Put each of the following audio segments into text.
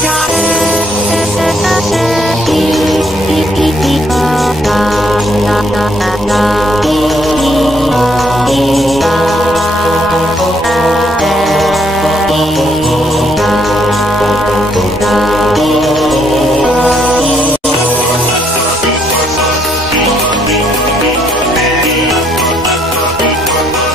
Got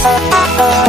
Oh.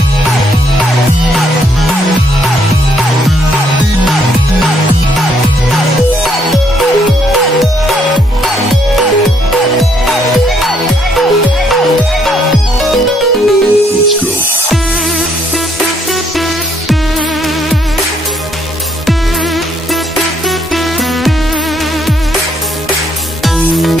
Thank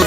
you.